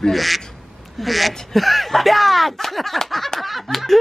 Блядь. Блять. Блять.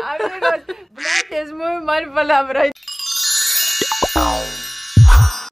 Amigos, блять es muy mal palabra.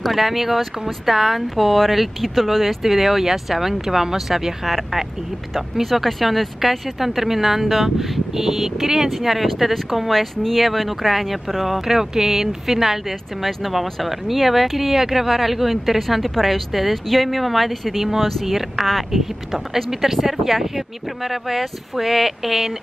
Hola amigos, ¿cómo están? Por el título de este video ya saben que vamos a viajar a Egipto. Mis vacaciones casi están terminando y quería enseñar a ustedes cómo es nieve en Ucrania, pero creo que en final de este mes no vamos a ver nieve. Quería grabar algo interesante para ustedes. Yo y mi mamá decidimos ir a Egipto. Es mi tercer viaje. Mi primera vez fue en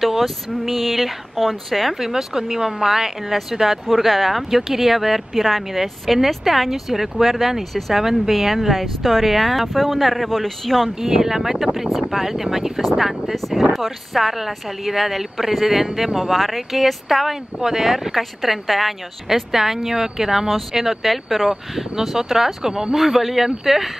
2011. Fuimos con mi mamá en la ciudad Hurghada. Yo quería ver pirámides. En este año, recuerdan y si saben bien la historia, fue una revolución y la meta principal de manifestantes era forzar la salida del presidente Mubarak que estaba en poder casi 30 años. Este año quedamos en hotel, pero nosotras como muy valientes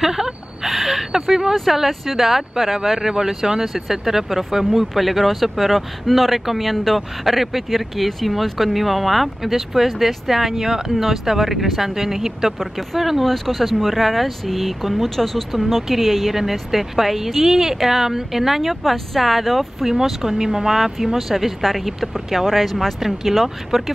Fuimos a la ciudad para ver revoluciones, etcétera, pero fue muy peligroso, pero no recomiendo repetir que hicimos con mi mamá. Después de este año no estaba regresando en Egipto porque fueron unas cosas muy raras y con mucho susto no quería ir en este país. Y um, el año pasado fuimos con mi mamá, fuimos a visitar Egipto porque ahora es más tranquilo, porque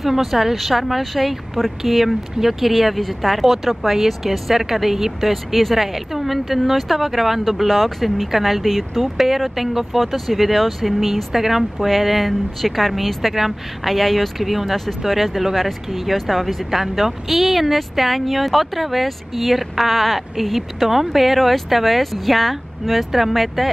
fuimos al Sharm el Sheikh porque yo quería visitar otro país que es cerca de Egipto, es Israel. En este momento no estaba grabando vlogs en mi canal de YouTube, pero tengo fotos y videos en mi Instagram. Pueden checar mi Instagram. Allá yo escribí unas historias de lugares que yo estaba visitando. Y en este año otra vez ir a Egipto, pero esta vez ya nuestra meta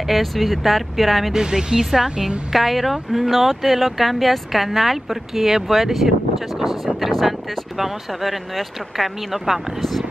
es visitar pirámides de Giza en Cairo. No te lo cambias canal porque voy a decir muchas cosas interesantes que vamos a ver en nuestro camino. Vámonos.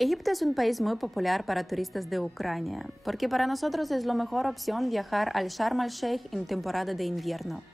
Egipto es un país muy popular para turistas de Ucrania, porque para nosotros es la mejor opción viajar al Sharm el Sheikh en temporada de invierno.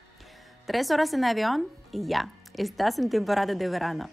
Tres horas en avión y ya, estás en temporada de verano.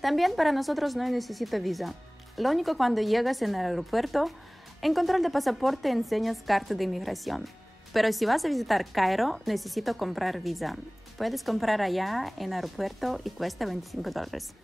También para nosotros no necesita visa. Lo único cuando llegas en el aeropuerto, en control de pasaporte enseñas carta de inmigración. Pero si vas a visitar Cairo, necesito comprar visa. Puedes comprar allá en aeropuerto y cuesta 25 dólares.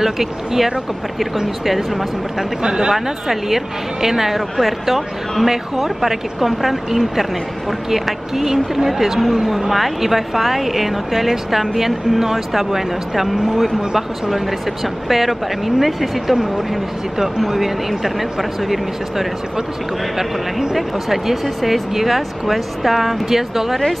lo que quiero compartir con ustedes, lo más importante, cuando van a salir en aeropuerto, mejor para que compran internet, porque aquí internet es muy muy mal y wifi en hoteles también no está bueno, está muy muy bajo solo en recepción. Pero para mí necesito, muy urge, necesito muy bien internet para subir mis historias y fotos y comunicar con la gente. O sea, 16 gigas cuesta 10 dólares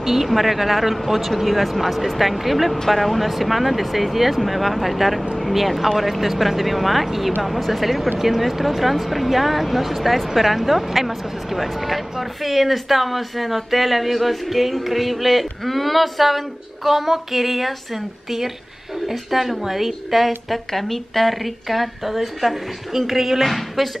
y me regalaron 8 gigas más Está increíble. Para una semana de seis días me va a faltar bien. Ahora estoy esperando a mi mamá y vamos a salir porque nuestro transfer ya nos está esperando. Hay más cosas que voy a explicar. Por fin estamos en hotel, amigos. Qué increíble. No saben cómo quería sentir esta almohadita, esta camita rica, todo está increíble. Pues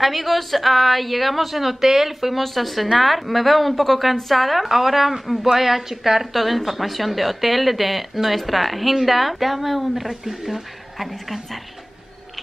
amigos, uh, llegamos en hotel, fuimos a cenar, me veo un poco cansada. Ahora voy a checar toda la información de hotel, de nuestra agenda. Dame un ratito a descansar.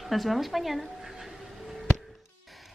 Nos vemos mañana.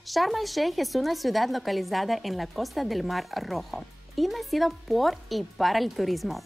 Sharm el Sheikh es una ciudad localizada en la costa del Mar Rojo y nacida por y para el turismo.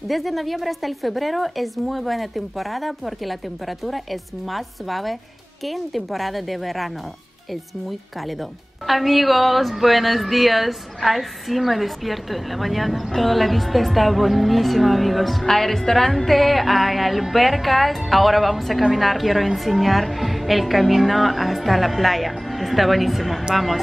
Desde noviembre hasta el febrero es muy buena temporada porque la temperatura es más suave que en temporada de verano. Es muy cálido. Amigos, buenos días. Así me despierto en la mañana. Toda la vista está buenísima, amigos. Hay restaurante, hay albercas. Ahora vamos a caminar. Quiero enseñar el camino hasta la playa. Está buenísimo. Vamos.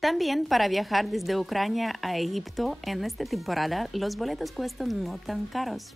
También para viajar desde Ucrania a Egipto en esta temporada, los boletos cuestan no tan caros.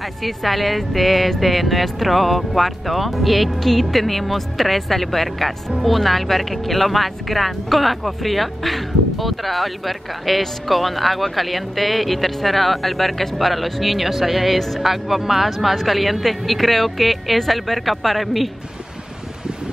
Así sales desde nuestro cuarto y aquí tenemos tres albercas. Una alberca que es lo más grande con agua fría. Otra alberca es con agua caliente y tercera alberca es para los niños. Allá es agua más, más caliente y creo que es alberca para mí.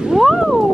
¡Wow!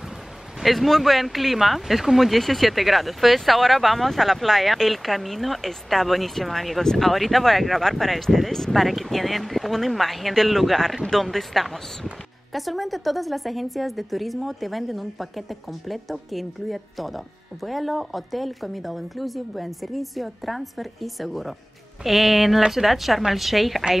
Es muy buen clima, es como 17 grados. Pues ahora vamos a la playa. El camino está buenísimo, amigos. Ahorita voy a grabar para ustedes para que tienen una imagen del lugar donde estamos. Casualmente todas las agencias de turismo te venden un paquete completo que incluye todo. Vuelo, hotel, comida all inclusive, buen servicio, transfer y seguro. En la ciudad Sharm el Sheikh hay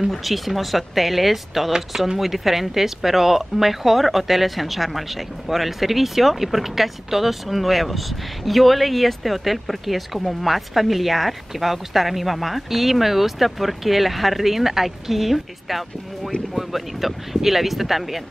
muchísimos hoteles, todos son muy diferentes, pero mejor hoteles en Sharm el Sheikh por el servicio y porque casi todos son nuevos. Yo elegí este hotel porque es como más familiar, que va a gustar a mi mamá y me gusta porque el jardín aquí está muy muy bonito y la vista también.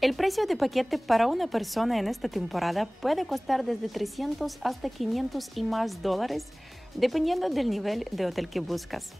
El precio de paquete para una persona en esta temporada puede costar desde 300 hasta 500 y más dólares dependiendo del nivel de hotel que buscas.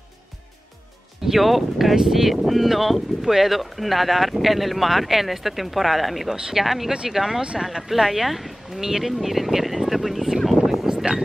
Yo casi no puedo nadar en el mar en esta temporada, amigos. Ya, amigos, llegamos a la playa. Miren, miren, miren, está buenísimo, me gusta.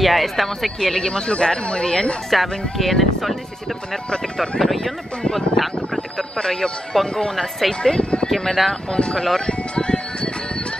Ya estamos aquí, elegimos lugar, muy bien. Saben que en el sol necesito poner protector, pero yo no pongo tanto protector, pero yo pongo un aceite que me da un color,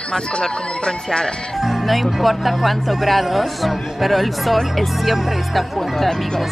más color como bronceada. No importa cuántos grados, pero el sol es siempre está junto, amigos.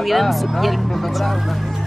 Cuiden su piel. Estoy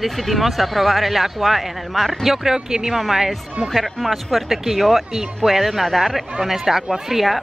decidimos probar el agua en el mar. Yo creo que mi mamá es mujer más fuerte que yo y puede nadar con esta agua fría.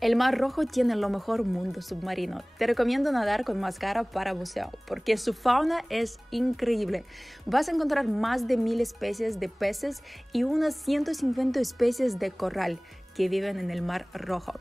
El Mar Rojo tiene lo mejor mundo submarino. Te recomiendo nadar con máscara para buceo porque su fauna es increíble. Vas a encontrar más de mil especies de peces y unas 150 especies de coral que viven en el Mar Rojo.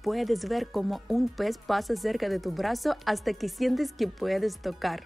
Puedes ver cómo un pez pasa cerca de tu brazo hasta que sientes que puedes tocar.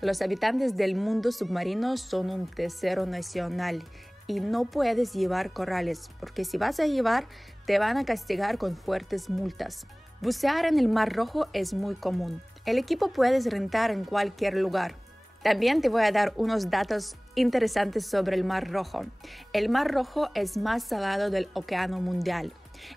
Los habitantes del mundo submarino son un tesoro nacional y no puedes llevar corales porque si vas a llevar te van a castigar con fuertes multas. Bucear en el Mar Rojo es muy común. El equipo puedes rentar en cualquier lugar. También te voy a dar unos datos interesantes sobre el Mar Rojo. El Mar Rojo es más salado del océano mundial,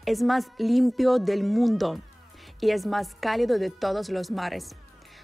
es más limpio del mundo y es más cálido de todos los mares.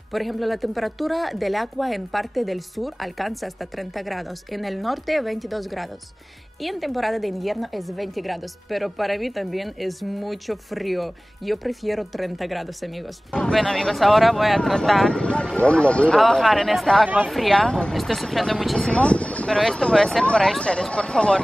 Por ejemplo, la temperatura del agua en parte del sur alcanza hasta 30 grados, en el norte 22 grados y en temporada de invierno es 20 grados, pero para mí también es mucho frío. Yo prefiero 30 grados, amigos. Bueno, amigos, ahora voy a tratar a bajar en esta agua fría. Estoy sufriendo muchísimo, pero esto voy a hacer para ustedes, por favor.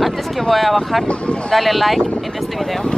Antes que voy a bajar, dale like en este video.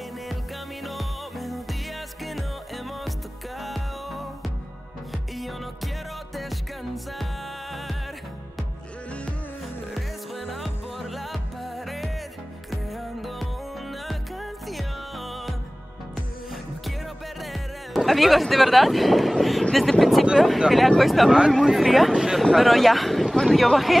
Amigos, de verdad, desde el principio el agua está muy muy fría, pero ya, cuando yo bajé,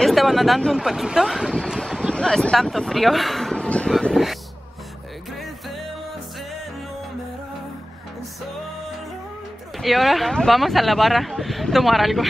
estaba nadando un poquito, no es tanto frío. Y ahora vamos a la barra a tomar algo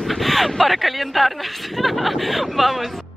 para calentarnos. vamos.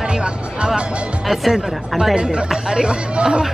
Arriba, abajo. Al centro, adentro, arriba, abajo.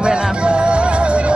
Bueno,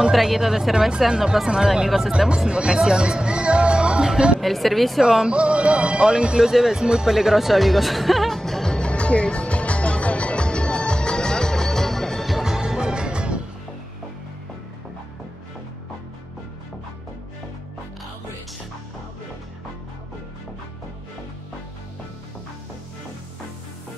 un traguito de cerveza, no pasa nada amigos, estamos en vacaciones. El servicio all inclusive es muy peligroso amigos. Cheers.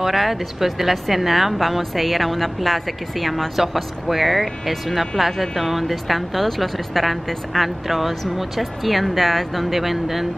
Ahora, después de la cena, vamos a ir a una plaza que se llama Soho Square. Es una plaza donde están todos los restaurantes, antros, muchas tiendas donde venden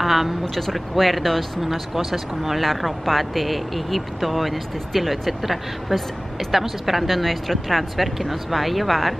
um, muchos recuerdos, unas cosas como la ropa de Egipto en este estilo, etcétera. Pues estamos esperando nuestro transfer que nos va a llevar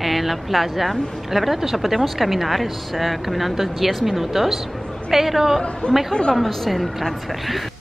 en la plaza. La verdad, o sea, podemos caminar, es uh, caminando 10 minutos, pero mejor vamos en transfer.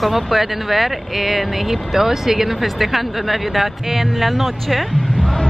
Como pueden ver, en Egipto siguen festejando Navidad. En la noche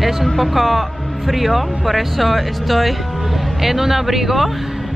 es un poco frío, por eso estoy en un abrigo,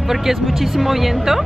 porque es muchísimo viento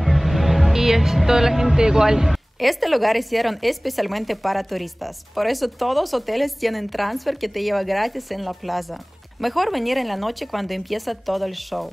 y es toda la gente igual. Este lugar hicieron especialmente para turistas, por eso todos hoteles tienen transfer que te lleva gratis en la plaza. Mejor venir en la noche cuando empieza todo el show.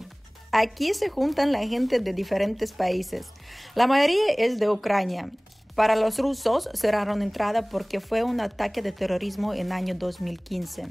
Aquí se juntan la gente de diferentes países. La mayoría es de Ucrania. Para los rusos cerraron entrada porque fue un ataque de terrorismo en año 2015.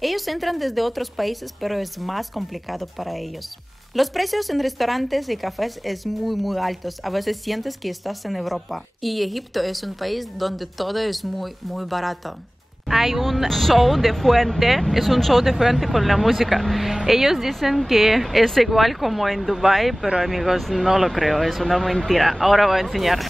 Ellos entran desde otros países, pero es más complicado para ellos. Los precios en restaurantes y cafés es muy muy altos. A veces sientes que estás en Europa. Y Egipto es un país donde todo es muy muy barato. Hay un show de fuente, es un show de fuente con la música. Ellos dicen que es igual como en Dubai, pero amigos, no lo creo, es una mentira. Ahora voy a enseñar.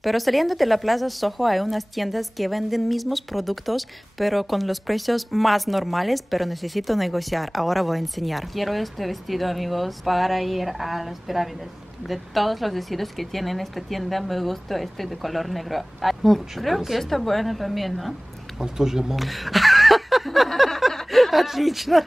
Pero saliendo de la Plaza Soho hay unas tiendas que venden mismos productos, pero con los precios más normales, pero necesito negociar. Ahora voy a enseñar. Quiero este vestido, amigos, para ir a las pirámides. De todos los vestidos que tienen esta tienda, me gusta este de color negro. creo que está bueno también, ¿no? Отлично.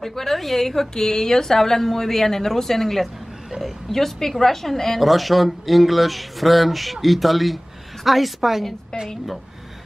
Recuerdo que dijo que ellos hablan muy bien en ruso y en inglés. You speak Russian and Russian, English, French, Italy. А Испания? Spain. No.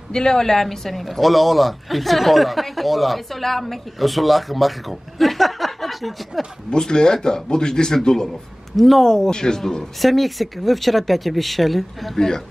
Dile hola a mis amigos. Hola, hola. Пиццикола. México. Hola. Es hola México. Эсулах, Махико. После этого будешь 10 долларов. Но. 6 долларов. Вся Мексика. Вы вчера пять обещали. Нет.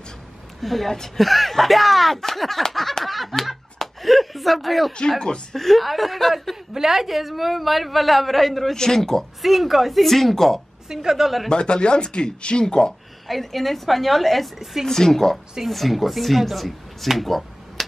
Блять. Пять! Забыл. Чинкос. Amigos, блядь, es muy mal palabra en ruso. Cinco. Cinco, cinco. Cinco. Cinco dólares. По-итальянски cinco. En, en español es cinco. Cinco. Cinco. Cinco. Cinco, Sí, do- sí. Cinco.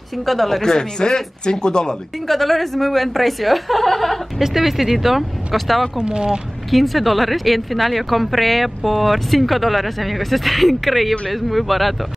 cinco dólares, Ok, amigos. sé 5 dólares. 5 dólares es muy buen precio. Este vestidito costaba como 15 dólares y en final yo compré por 5 dólares, amigos. Está increíble, es muy barato.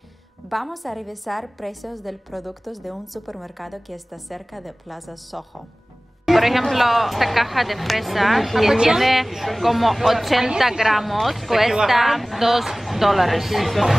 Vamos a revisar precios de productos de un supermercado que está cerca de Plaza Soho. Por ejemplo, esta caja de fresa que tiene como 80 gramos cuesta 2 dólares.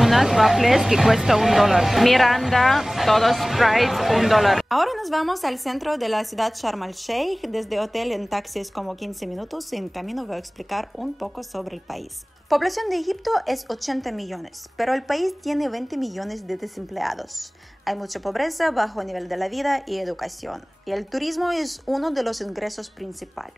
Unas waffles que cuesta 1 dólar. Miranda, todos Sprite, 1 dólar. Ahora nos vamos al centro de la ciudad Sharm el Sheikh. Desde hotel en taxi es como 15 minutos. En camino voy a explicar un poco sobre el país. Población de Egipto es 80 millones, pero el país tiene 20 millones de desempleados. Hay mucha pobreza, bajo nivel de la vida y educación, y el turismo es uno de los ingresos principales.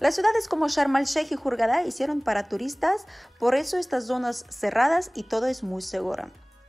Las ciudades como Sharm el Sheikh y Hurghada hicieron para turistas, por eso estas zonas cerradas y todo es muy seguro.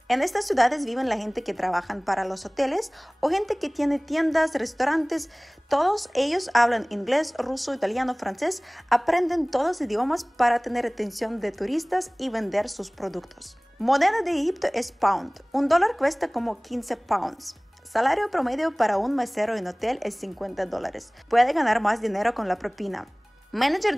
En estas ciudades viven la gente que trabajan para los hoteles o gente que tiene tiendas, restaurantes. Todos ellos hablan inglés, ruso, italiano, francés, aprenden todos idiomas para tener atención de turistas y vender sus productos. Moneda de Egipto es pound. Un dólar cuesta como 15 pounds. Salario promedio para un mesero en hotel es 50 dólares. Puede ganar más dinero con la propina. Manager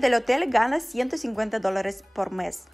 del hotel gana 150 dólares por mes.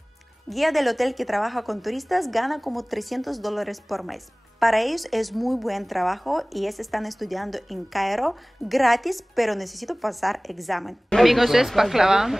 Guía del hotel que trabaja con turistas gana como 300 dólares por mes. Para ellos es muy buen trabajo y ellos están estudiando en Cairo gratis, pero necesito pasar examen. Amigos, es baklava,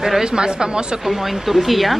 pero es más famoso como en Turquía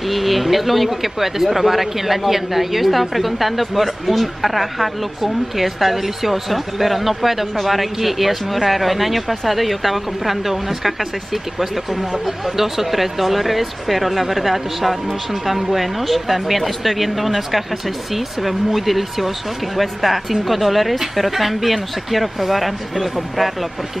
y es lo único que puedes probar aquí en la tienda. Yo estaba preguntando por un rahat lokum que está delicioso, pero no puedo probar aquí y es muy raro. El año pasado yo estaba comprando unas cajas así que cuesta como 2 o 3 dólares, pero la verdad, o sea, no son tan buenos. También estoy viendo unas cajas así, se ve muy delicioso, que cuesta 5 dólares, pero también, o sea, quiero probar antes de comprarlo, porque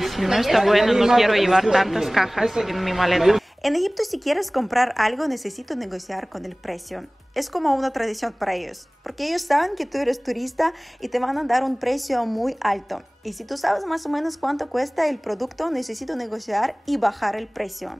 si no está bueno, no quiero llevar tantas cajas en mi maleta. En Egipto si quieres comprar algo necesito negociar con el precio. Es como una tradición para ellos, porque ellos saben que tú eres turista y te van a dar un precio muy alto. Y si tú sabes más o menos cuánto cuesta el producto, necesito negociar y bajar el precio.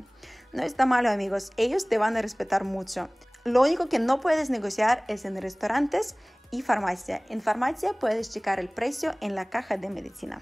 No está malo amigos, ellos te van a respetar mucho. Lo único que no puedes negociar es en restaurantes y farmacia. En farmacia puedes checar el precio en la caja de medicina.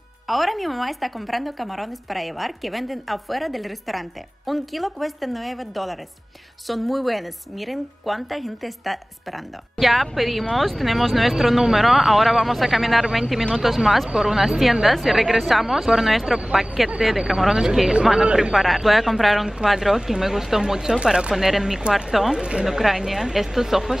Ahora mi mamá está comprando camarones para llevar que venden afuera del restaurante. Un kilo cuesta 9 dólares. Son muy buenos. Miren cuánta gente está esperando. Ya pedimos, tenemos nuestro número, ahora vamos a caminar 20 minutos más por unas tiendas y regresamos por nuestro paquete de camarones que van a preparar. Voy a comprar un cuadro que me gustó mucho para poner en mi cuarto en Ucrania. Estos ojos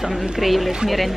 son increíbles, miren.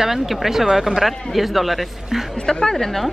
¿Saben qué precio voy a comprar? 10 dólares. Está padre, ¿no?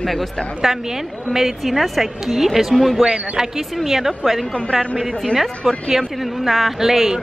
me gusta. También medicinas aquí es muy buenas. Aquí sin miedo pueden comprar medicinas porque tienen una ley.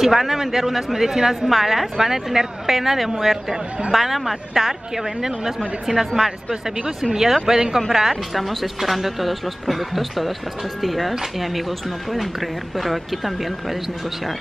Si van a vender unas medicinas malas, van a tener pena de muerte. Van a matar que venden unas medicinas malas. Pues amigos sin miedo pueden comprar. Estamos esperando todos los productos, todas las pastillas y amigos no pueden creer, pero aquí también puedes negociar.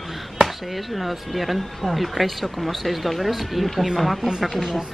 Ustedes nos dieron el precio como 6 dólares y mi mamá compra como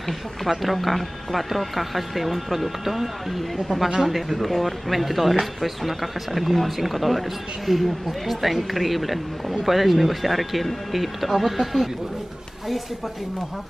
4, cuatro cajas de un producto y van a vender por 20 dólares, pues una caja sale como 5 dólares. Está increíble cómo puedes negociar aquí en Egipto. А вот такой. А если по три много?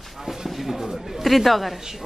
3 dólares.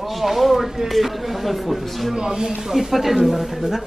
И по три доллара тогда, да?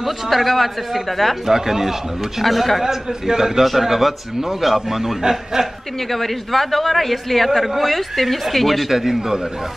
Лучше торговаться всегда, да? Да, конечно, лучше. А ну как? И тогда торговаться много, обманул бы. Ты мне говоришь 2 доллара, если я торгуюсь, ты мне скинешь. Будет один доллар, да.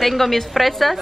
Tengo mis fresas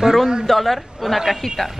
por un dólar una cajita.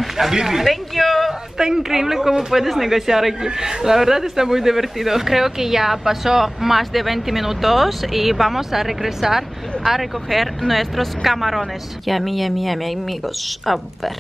Thank you. Está increíble cómo puedes negociar aquí. La verdad está muy divertido. Creo que ya pasó más de 20 minutos y vamos a regresar a recoger nuestros camarones. Yami, yami, yami, amigos. A ver.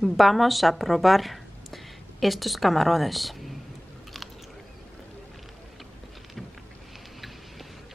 Vamos a probar estos camarones.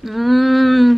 Mm.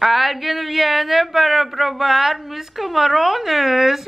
Alguien viene para probar mis camarones.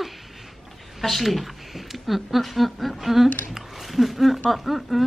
Ashley.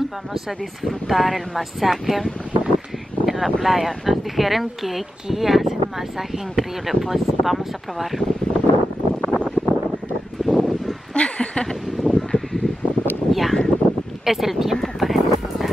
Vamos a disfrutar el masaje en la playa. Nos dijeron que aquí hacen masaje increíble. Pues vamos a probar. Es el tiempo para disfrutar.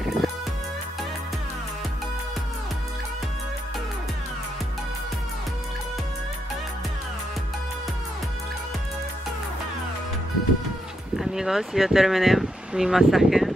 Amigos, yo terminé mi masaje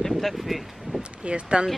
y están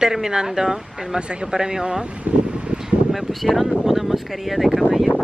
terminando el masaje para mi mamá. Me pusieron una mascarilla de camello.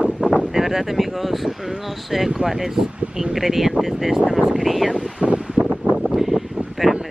De verdad, amigos, no sé cuáles ingredientes de esta mascarilla,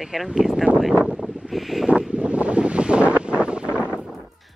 que está buena.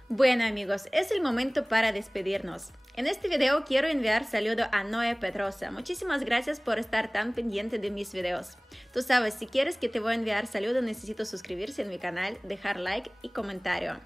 Bueno amigos, es el momento para despedirnos. En este video quiero enviar saludo a Noé Pedrosa. Muchísimas gracias por estar tan pendiente de mis videos. Tú sabes, si quieres que te voy a enviar saludo necesito suscribirse en mi canal, dejar like y comentario.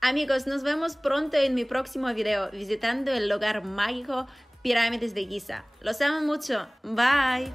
Amigos, nos vemos pronto en mi próximo video visitando el lugar mágico Pirámides de Giza. Los amo mucho. Bye.